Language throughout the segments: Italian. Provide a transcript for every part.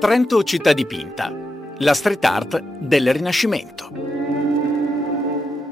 Trento città dipinta, la street art del Rinascimento.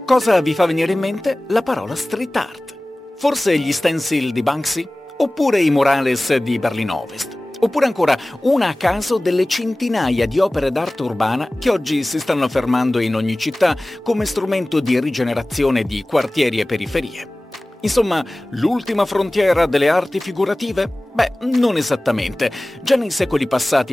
Cosa vi fa venire in mente la parola street art? Forse gli stencil di Banksy? Oppure i murales di Berlino Ovest? Oppure ancora una a caso delle centinaia di opere d'arte urbana che oggi si stanno fermando in ogni città come strumento di rigenerazione di quartieri e periferie. Insomma, l'ultima frontiera delle arti figurative? Beh, non esattamente. Già nei secoli passati,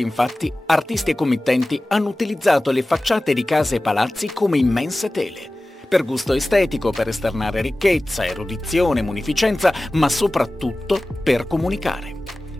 infatti, artisti e committenti hanno utilizzato le facciate di case e palazzi come immense tele. Per gusto estetico, per esternare ricchezza, erudizione, munificenza, ma soprattutto per comunicare.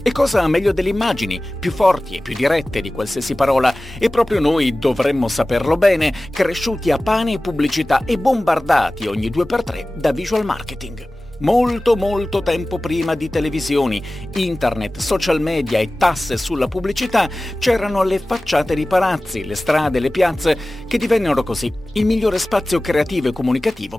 E cosa meglio delle immagini, più forti e più dirette di qualsiasi parola, e proprio noi dovremmo saperlo bene, cresciuti a pane e pubblicità e bombardati ogni due per tre da visual marketing. Molto molto tempo prima di televisioni, internet, social media e tasse sulla pubblicità c'erano le facciate di palazzi, le strade, le piazze, che divennero così il migliore spazio creativo e comunicativo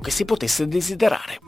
che si potesse desiderare.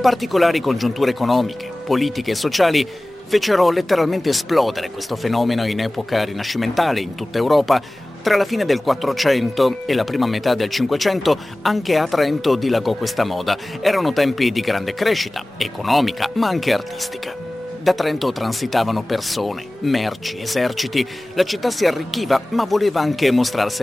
Particolari congiunture economiche, politiche e sociali fecero letteralmente esplodere questo fenomeno in epoca rinascimentale in tutta Europa, tra la fine del 400 e la prima metà del 500 anche a Trento dilagò questa moda. Erano tempi di grande crescita, economica ma anche artistica. Da Trento transitavano persone, merci, eserciti. La città si arricchiva ma voleva anche mostrarsi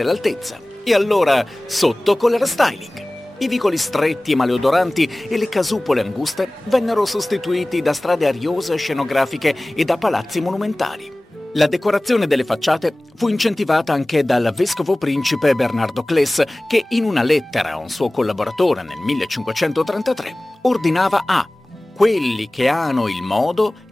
all'altezza. E allora, sotto con styling. I vicoli stretti e maleodoranti e le casupole anguste vennero sostituiti da strade ariose e scenografiche e da palazzi monumentali. La decorazione delle facciate fu incentivata anche dal vescovo principe Bernardo Claes, che in una lettera a un suo collaboratore nel 1533 ordinava a quelli che hanno il modo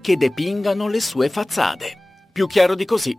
che depingano le sue fazzade. Più chiaro di così.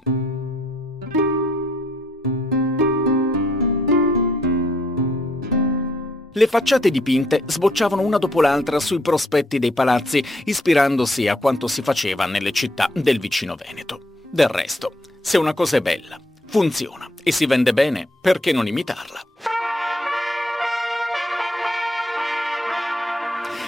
Le facciate dipinte sbocciavano una dopo l'altra sui prospetti dei palazzi, ispirandosi a quanto si faceva nelle città del vicino Veneto. Del resto, se una cosa è bella, funziona e si vende bene, perché non imitarla?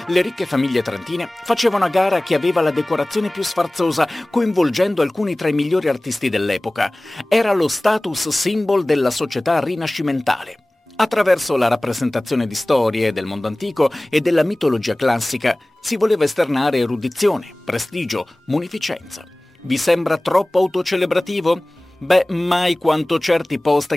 Le ricche famiglie trentine facevano a gara chi aveva la decorazione più sfarzosa, coinvolgendo alcuni tra i migliori artisti dell'epoca. Era lo status symbol della società rinascimentale. Attraverso la rappresentazione di storie del mondo antico e della mitologia classica si voleva esternare erudizione, prestigio, munificenza. Vi sembra troppo autocelebrativo? Beh, mai quanto certi post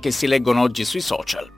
che si leggono oggi sui social.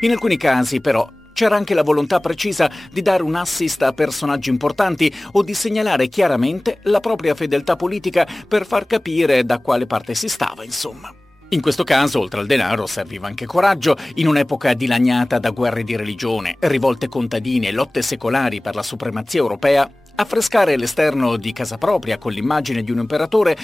In alcuni casi, però, c'era anche la volontà precisa di dare un assist a personaggi importanti o di segnalare chiaramente la propria fedeltà politica per far capire da quale parte si stava, insomma. In questo caso, oltre al denaro, serviva anche coraggio, in un'epoca dilaniata da guerre di religione, rivolte contadine e lotte secolari per la supremazia europea, Affrescare l'esterno di casa propria con l'immagine di un imperatore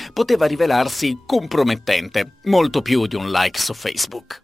poteva rivelarsi compromettente, molto più di un like su Facebook.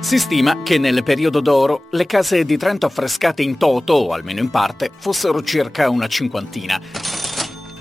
Si stima che nel periodo d'oro le case di Trento affrescate in toto, o almeno in parte, fossero circa una cinquantina.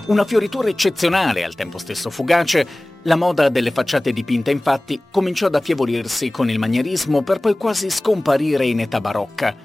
Una fioritura eccezionale, al tempo stesso fugace, la moda delle facciate dipinte infatti cominciò ad affievolirsi con il manierismo per poi quasi scomparire in età barocca.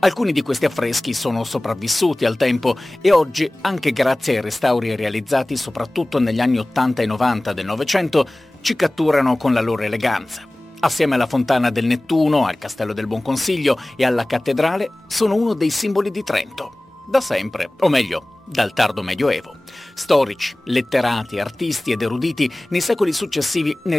Alcuni di questi affreschi sono sopravvissuti al tempo e oggi, anche grazie ai restauri realizzati soprattutto negli anni 80 e 90 del Novecento, ci catturano con la loro eleganza. Assieme alla fontana del Nettuno, al Castello del Buon Consiglio e alla cattedrale, sono uno dei simboli di Trento da sempre, o meglio, dal tardo Medioevo. Storici, letterati, artisti ed eruditi nei secoli successivi ne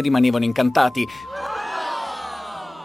rimanevano incantati,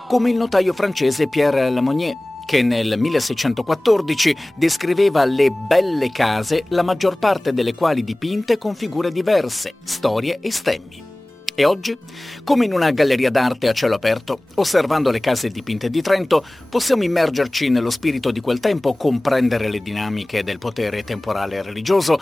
come il notaio francese Pierre Lamonnier, che nel 1614 descriveva le belle case, la maggior parte delle quali dipinte con figure diverse, storie e stemmi. E oggi, come in una galleria d'arte a cielo aperto, osservando le case dipinte di Trento, possiamo immergerci nello spirito di quel tempo, comprendere le dinamiche del potere temporale e religioso,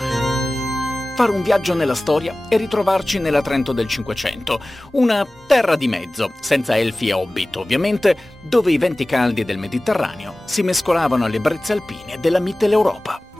fare un viaggio nella storia e ritrovarci nella Trento del Cinquecento, una terra di mezzo, senza elfi e hobbit ovviamente, dove i venti caldi del Mediterraneo si mescolavano alle brezze alpine della Mitteleuropa.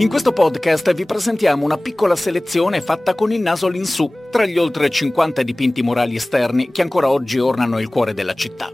In questo podcast vi presentiamo una piccola selezione fatta con il naso all'insù tra gli oltre 50 dipinti murali esterni che ancora oggi ornano il cuore della città.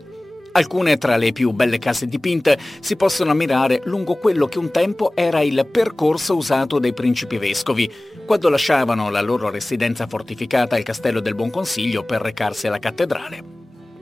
Alcune tra le più belle case dipinte si possono ammirare lungo quello che un tempo era il percorso usato dai principi vescovi, quando lasciavano la loro residenza fortificata al Castello del Buon Consiglio per recarsi alla cattedrale.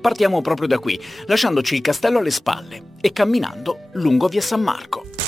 Partiamo proprio da qui, lasciandoci il castello alle spalle e camminando lungo via San Marco.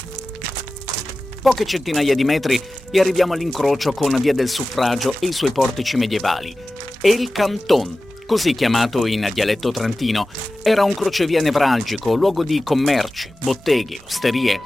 Poche centinaia di metri e arriviamo all'incrocio con via del Suffragio e i suoi portici medievali. E il Canton, così chiamato in dialetto trentino, era un crocevia nevralgico, luogo di commerci, botteghe, osterie.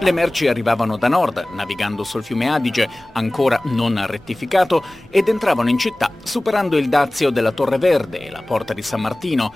Le merci arrivavano da nord, navigando sul fiume Adige, ancora non rettificato, ed entravano in città superando il dazio della Torre Verde e la Porta di San Martino,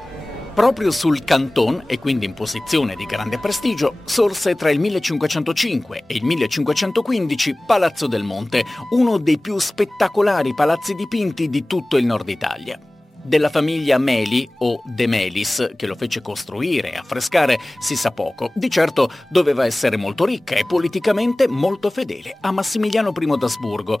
Proprio sul Canton, e quindi in posizione di grande prestigio, sorse tra il 1505 e il 1515 Palazzo del Monte, uno dei più spettacolari palazzi dipinti di tutto il nord Italia. Della famiglia Meli o De Melis, che lo fece costruire e affrescare, si sa poco. Di certo doveva essere molto ricca e politicamente molto fedele a Massimiliano I d'Asburgo,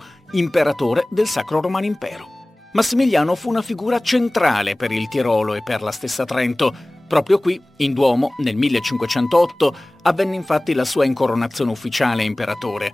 imperatore del Sacro Romano Impero. Massimiliano fu una figura centrale per il Tirolo e per la stessa Trento. Proprio qui, in Duomo, nel 1508, avvenne infatti la sua incoronazione ufficiale imperatore.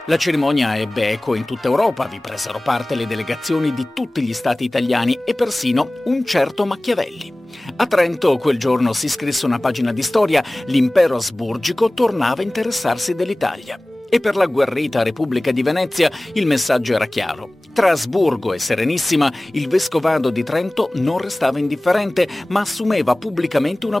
La cerimonia ebbe eco in tutta Europa, vi presero parte le delegazioni di tutti gli stati italiani e persino un certo Machiavelli. A Trento quel giorno si scrisse una pagina di storia, l'impero asburgico tornava a interessarsi dell'Italia. E per la guerrita Repubblica di Venezia il messaggio era chiaro. Tra Asburgo e Serenissima, il vescovado di Trento non restava indifferente, ma assumeva pubblicamente una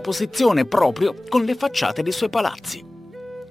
posizione proprio con le facciate dei suoi palazzi.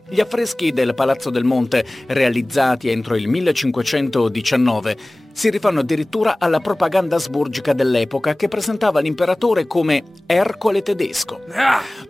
Gli affreschi del Palazzo del Monte, realizzati entro il 1519, si rifanno addirittura alla propaganda asburgica dell'epoca che presentava l'imperatore come Ercole tedesco.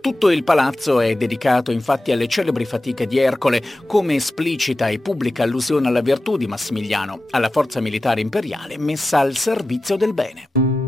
Tutto il palazzo è dedicato infatti alle celebri fatiche di Ercole come esplicita e pubblica allusione alla virtù di Massimiliano, alla forza militare imperiale messa al servizio del bene.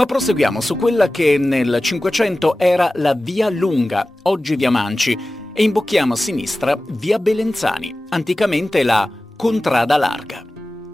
Ma proseguiamo su quella che nel Cinquecento era la Via Lunga, oggi Via Manci, e imbocchiamo a sinistra Via Belenzani, anticamente la Contrada Larga.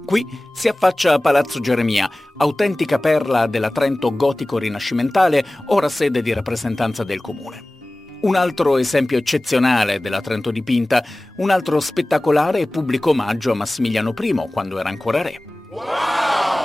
Qui si affaccia Palazzo Geremia, autentica perla della Trento gotico-rinascimentale, ora sede di rappresentanza del comune. Un altro esempio eccezionale della Trento dipinta, un altro spettacolare pubblico omaggio a Massimiliano I quando era ancora re. Wow!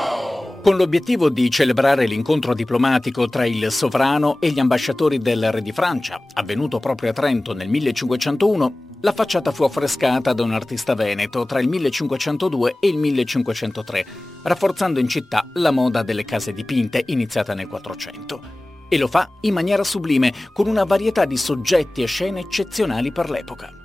Con l'obiettivo di celebrare l'incontro diplomatico tra il sovrano e gli ambasciatori del re di Francia, avvenuto proprio a Trento nel 1501, la facciata fu affrescata da un artista veneto tra il 1502 e il 1503, rafforzando in città la moda delle case dipinte iniziata nel 400. E lo fa in maniera sublime, con una varietà di soggetti e scene eccezionali per l'epoca.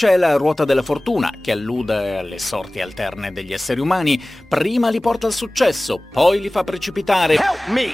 C'è la ruota della fortuna, che allude alle sorti alterne degli esseri umani. Prima li porta al successo, poi li fa precipitare. Help me!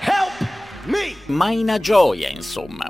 Help me! Ma in gioia, insomma.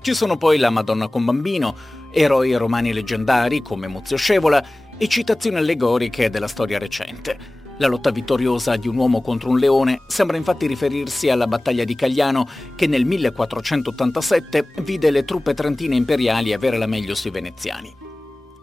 Ci sono poi la Madonna con bambino, eroi romani leggendari come Muzio Scevola e citazioni allegoriche della storia recente. La lotta vittoriosa di un uomo contro un leone sembra infatti riferirsi alla battaglia di Cagliano che nel 1487 vide le truppe trentine imperiali avere la meglio sui veneziani.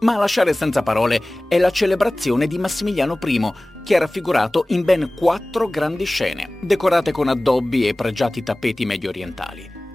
Ma a lasciare senza parole è la celebrazione di Massimiliano I, che è raffigurato in ben quattro grandi scene, decorate con addobbi e pregiati tappeti medio orientali.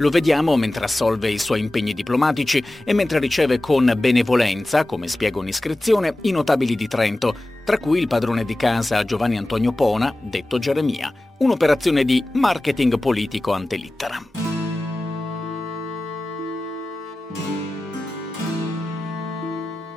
Lo vediamo mentre assolve i suoi impegni diplomatici e mentre riceve con benevolenza, come spiega un'iscrizione, i notabili di Trento, tra cui il padrone di casa Giovanni Antonio Pona, detto Geremia, un'operazione di marketing politico ante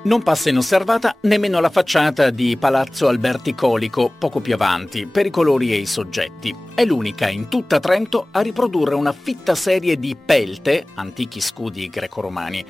Non passa inosservata nemmeno la facciata di Palazzo Alberti Colico, poco più avanti, per i colori e i soggetti. È l'unica in tutta Trento a riprodurre una fitta serie di pelte, antichi scudi greco-romani,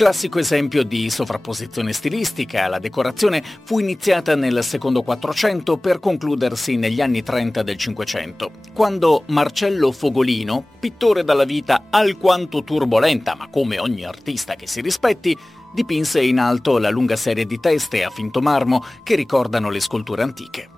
Classico esempio di sovrapposizione stilistica, la decorazione fu iniziata nel secondo Quattrocento per concludersi negli anni 30 del Cinquecento, quando Marcello Fogolino, pittore dalla vita alquanto turbolenta, ma come ogni artista che si rispetti, dipinse in alto la lunga serie di teste a finto marmo che ricordano le sculture antiche.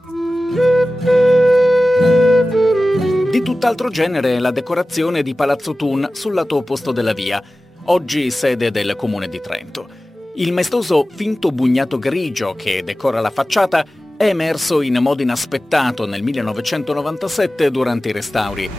Di tutt'altro genere è la decorazione di Palazzo Thun sul lato opposto della via, oggi sede del comune di Trento. Il maestoso finto bugnato grigio che decora la facciata è emerso in modo inaspettato nel 1997 durante i restauri.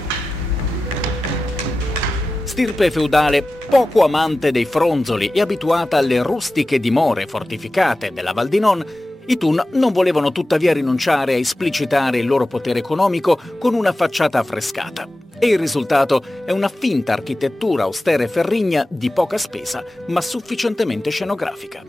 Stirpe feudale poco amante dei fronzoli e abituata alle rustiche dimore fortificate della Val di Non, i Thun non volevano tuttavia rinunciare a esplicitare il loro potere economico con una facciata affrescata. E il risultato è una finta architettura austera e ferrigna di poca spesa, ma sufficientemente scenografica.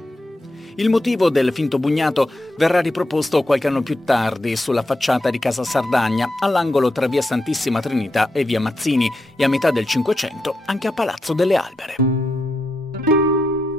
Il motivo del finto bugnato verrà riproposto qualche anno più tardi sulla facciata di Casa Sardagna, all'angolo tra via Santissima Trinità e via Mazzini, e a metà del Cinquecento anche a Palazzo delle Albere.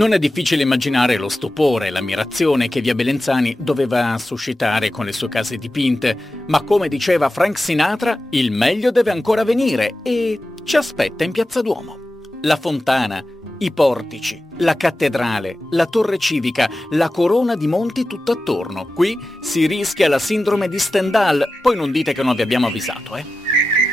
Non è difficile immaginare lo stupore e l'ammirazione che via Belenzani doveva suscitare con le sue case dipinte, ma come diceva Frank Sinatra, il meglio deve ancora venire e ci aspetta in Piazza Duomo. La fontana, i portici, la cattedrale, la torre civica, la corona di monti tutto attorno. Qui si rischia la sindrome di Stendhal, poi non dite che non vi abbiamo avvisato, eh.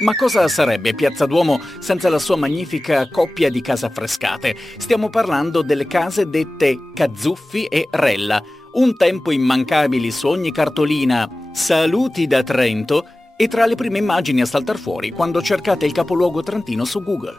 Ma cosa sarebbe Piazza Duomo senza la sua magnifica coppia di case affrescate? Stiamo parlando delle case dette Cazzuffi e Rella, un tempo immancabili su ogni cartolina Saluti da Trento e tra le prime immagini a saltar fuori quando cercate il capoluogo trentino su Google.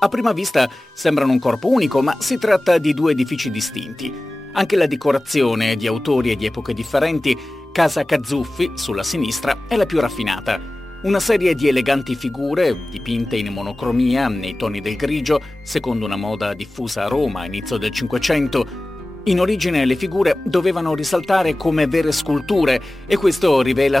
A prima vista sembrano un corpo unico, ma si tratta di due edifici distinti. Anche la decorazione di autori e di epoche differenti, Casa Cazzuffi, sulla sinistra, è la più raffinata. Una serie di eleganti figure, dipinte in monocromia, nei toni del grigio, secondo una moda diffusa a Roma a inizio del Cinquecento, in origine le figure dovevano risaltare come vere sculture e questo rivela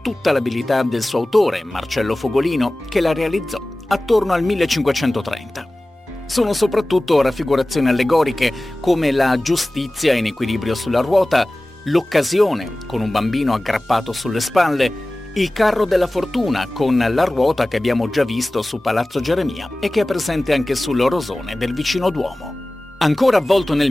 tutta l'abilità del suo autore, Marcello Fogolino, che la realizzò attorno al 1530. Sono soprattutto raffigurazioni allegoriche come la giustizia in equilibrio sulla ruota, l'occasione con un bambino aggrappato sulle spalle, il carro della fortuna con la ruota che abbiamo già visto su Palazzo Geremia e che è presente anche sull'orosone del vicino Duomo. Ancora avvolto nel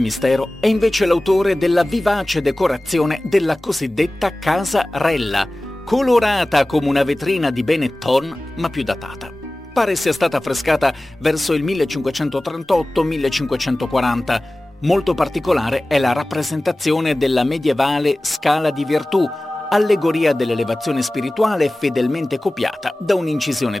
mistero è invece l'autore della vivace decorazione della cosiddetta Casa Rella, colorata come una vetrina di Benetton, ma più datata. Pare sia stata affrescata verso il 1538-1540. Molto particolare è la rappresentazione della medievale Scala di Virtù, allegoria dell'elevazione spirituale fedelmente copiata da un'incisione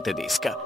tedesca.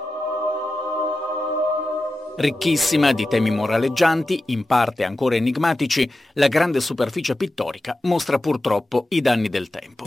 Ricchissima di temi moraleggianti, in parte ancora enigmatici, la grande superficie pittorica mostra purtroppo i danni del tempo.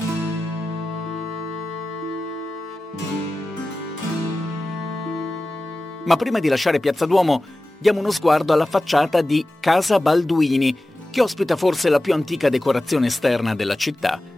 Ma prima di lasciare Piazza Duomo, diamo uno sguardo alla facciata di Casa Balduini, che ospita forse la più antica decorazione esterna della città.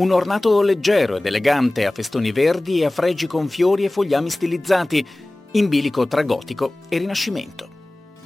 Un ornato leggero ed elegante a festoni verdi e a fregi con fiori e fogliami stilizzati, in bilico tra gotico e rinascimento.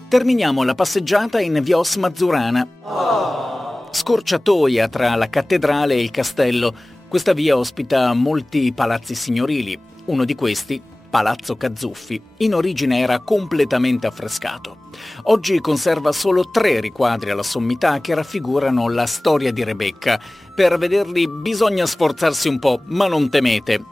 Terminiamo la passeggiata in via Os Mazzurana. Scorciatoia tra la cattedrale e il castello. Questa via ospita molti palazzi signorili. Uno di questi, Palazzo Cazzuffi, in origine era completamente affrescato. Oggi conserva solo tre riquadri alla sommità che raffigurano la storia di Rebecca. Per vederli bisogna sforzarsi un po', ma non temete.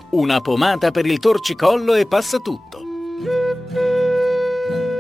Una pomata per il torcicollo e passa tutto.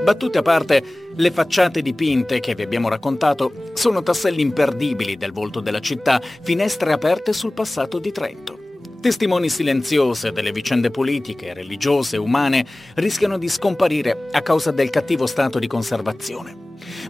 Battute a parte, le facciate dipinte che vi abbiamo raccontato sono tasselli imperdibili del volto della città, finestre aperte sul passato di Trento. Testimoni silenziose delle vicende politiche, religiose, umane rischiano di scomparire a causa del cattivo stato di conservazione.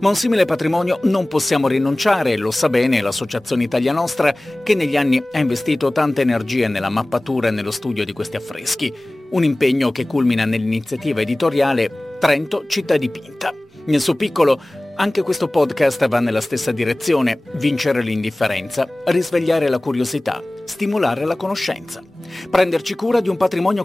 Ma un simile patrimonio non possiamo rinunciare, lo sa bene l'Associazione Italia Nostra, che negli anni ha investito tante energie nella mappatura e nello studio di questi affreschi. Un impegno che culmina nell'iniziativa editoriale Trento città dipinta. Nel suo piccolo, anche questo podcast va nella stessa direzione, vincere l'indifferenza, risvegliare la curiosità, stimolare la conoscenza, prenderci cura di un patrimonio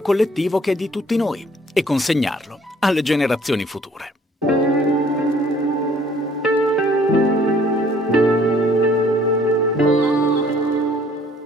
collettivo che è di tutti noi e consegnarlo alle generazioni future.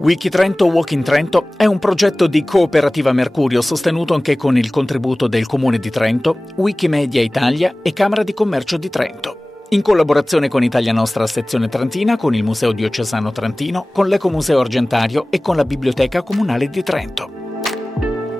Wikitrento Walk in Trento è un progetto di Cooperativa Mercurio sostenuto anche con il contributo del Comune di Trento, Wikimedia Italia e Camera di Commercio di Trento. In collaborazione con Italia Nostra Sezione Trentina, con il Museo Diocesano Trentino, con l'Ecomuseo Argentario e con la Biblioteca Comunale di Trento.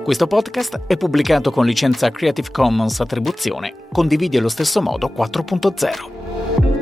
Questo podcast è pubblicato con licenza Creative Commons Attribuzione, condividi allo stesso modo 4.0.